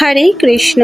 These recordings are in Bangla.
হরে কৃষ্ণ।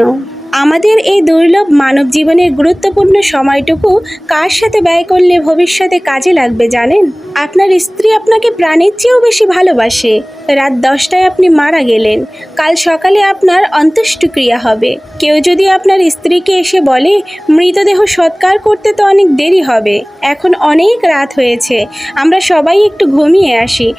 আমাদের এই দুর্লভ মানব জীবনের গুরুত্বপূর্ণ সময়টুকু কার সাথে ব্যয় করলে ভবিষ্যতে কাজে লাগবে জানেন? আপনার স্ত্রী আপনাকে প্রাণের চেয়েও বেশি ভালোবাসে। রাত দশটায় আপনি মারা গেলেন। কাল সকালে আপনার অন্ত্যেষ্টিক্রিয়া হবে। কেউ যদি আপনার স্ত্রীকে এসে বলে, মৃতদেহ সৎকার করতে তো অনেক দেরি হবে। এখন অনেক রাত হয়েছে। আমরা সবাই একটু ঘুমিয়ে আসি।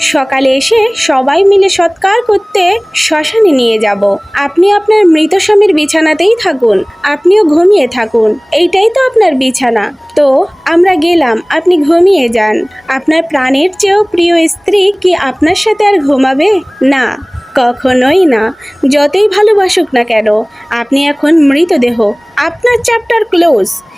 সকালে এসে সবাই মিলে সৎকার করতে শ্মশানে নিয়ে যাব। আপনি আপনার মৃত স্বামীর বিছানাতেই থাকুন, আপনিও ঘুমিয়ে থাকুন। এইটাই তো আপনার বিছানা। তো, আমরা গেলাম, আপনি ঘুমিয়ে যান। আপনার প্রাণের চেয়েও প্রিয় স্ত্রী কি আপনার সাথে আর ঘুমাবে? না, কখনোই না। যতই ভালোবাসুক না কেন, আপনি এখন মৃতদেহ। আপনার চ্যাপ্টার ক্লোজ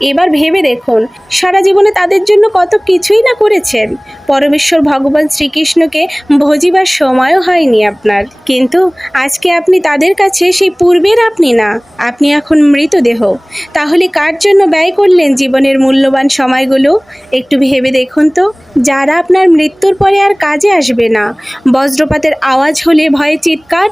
এবার ভেবে দেখুন, সারা জীবনে তাদের জন্য কত কিছুই না করেছেন। পরমেশ্বর ভগবান শ্রীকৃষ্ণকে ভজিবার সময়ও হয়নি আপনার। কিন্তু আজকে আপনি তাদের কাছে সেই পূর্বের আপনি না, আপনি এখন মৃতদেহ। তাহলে কার জন্য ব্যয় করলেন জীবনের মূল্যবান সময়গুলো? একটু ভেবে দেখুন তো। যারা আপনার মৃত্যুর পরে আর কাজে আসবে না। বজ্রপাতের আওয়াজ হলে ভয়ে চিৎকার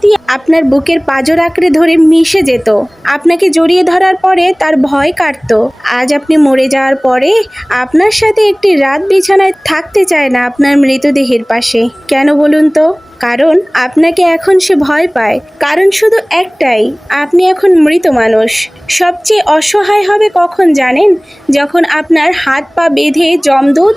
দিয়ে আপনার বুকের পাজর আঁকড়ে ধরে মিশে যেত। আপনাকে জড়িয়ে ধরার পরে তার ভয় কাটত। আজ আপনি মরে যাওয়ার পরে আপনার সাথে একটি রাত বিছানায় থাকতে চায় না আপনার মৃতদেহের পাশে। কেন বলুন তো? কারণ আপনাকে এখন সে ভয় পায়। কারণ শুধু একটাই, আপনি এখন মৃত মানুষ। সবচেয়ে অসহায় হবে কখন জানেন? যখন আপনার হাত পা বেঁধে জমদূত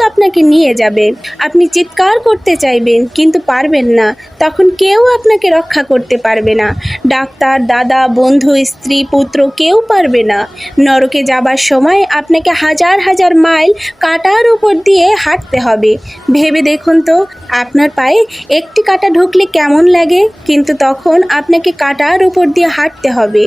আপনাকে নিয়ে যাবে। আপনি চিৎকার করতে চাইবেন, কিন্তু পারবেন না। তখন কেউ আপনাকে রক্ষা করতে পারবে না। ডাক্তার, দাদা, বন্ধু, স্ত্রী, পুত্র কেউ পারবে না। নরকে যাবার সময় আপনাকে হাজার হাজার মাইল কাটার উপর দিয়ে হাঁটতে হবে। ভেবে দেখুন তো, আপনার পায়ে একটি কাঁটা ঢুকলে কেমন লাগে? কিন্তু তখন আপনাকে কাটার উপর দিয়ে হাঁটতে হবে।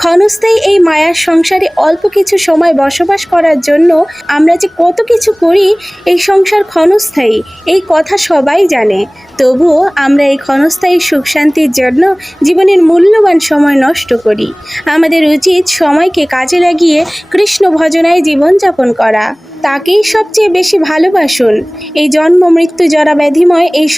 ক্ষণস্থায়ী এই মায়ার সংসারে অল্প কিছু সময় বসবাস করার জন্য আমরা যে কত কিছু করি, এই সংসার ক্ষণস্থায়ী, এই কথা সবাই জানে। তবুও আমরা এই ক্ষণস্থায়ী সুখ শান্তির জন্য জীবনের মূল্যবান সময় নষ্ট করি। আমাদের উচিত সময়কে কাজে লাগিয়ে কৃষ্ণ ভজনায় জীবনযাপন করা। তাকেই সবচেয়ে বেশি ভালোবাসুন। এই জন্ম মৃত্যু জরা ব্যাধিময় এই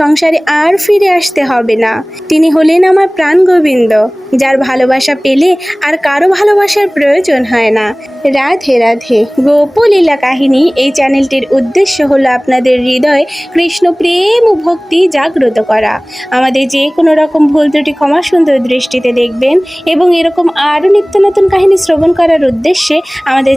সংসারে আর ফিরে আসতে হবে না। তিনি হলেন আমার প্রাণ গোবিন্দ যার ভালোবাসা পেলে আর কারও ভালোবাসার প্রয়োজন হয় না। রাধে রাধে। গোপলীলা কাহিনী, এই চ্যানেলটির উদ্দেশ্য হলো আপনাদের হৃদয়ে কৃষ্ণ প্রেম ও ভক্তি জাগ্রত করা। আমাদের যে কোনো রকম ভুল ত্রুটি ক্ষমা সুন্দর দৃষ্টিতে দেখবেন এবং এরকম আরও নিত্য নতুন কাহিনী শ্রবণ করার উদ্দেশ্যে আমাদের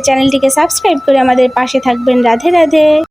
চ্যানেলটিকে সাবস্ক্রাইব করে আমাদের পাশে থাকবেন। রাধে রাধে।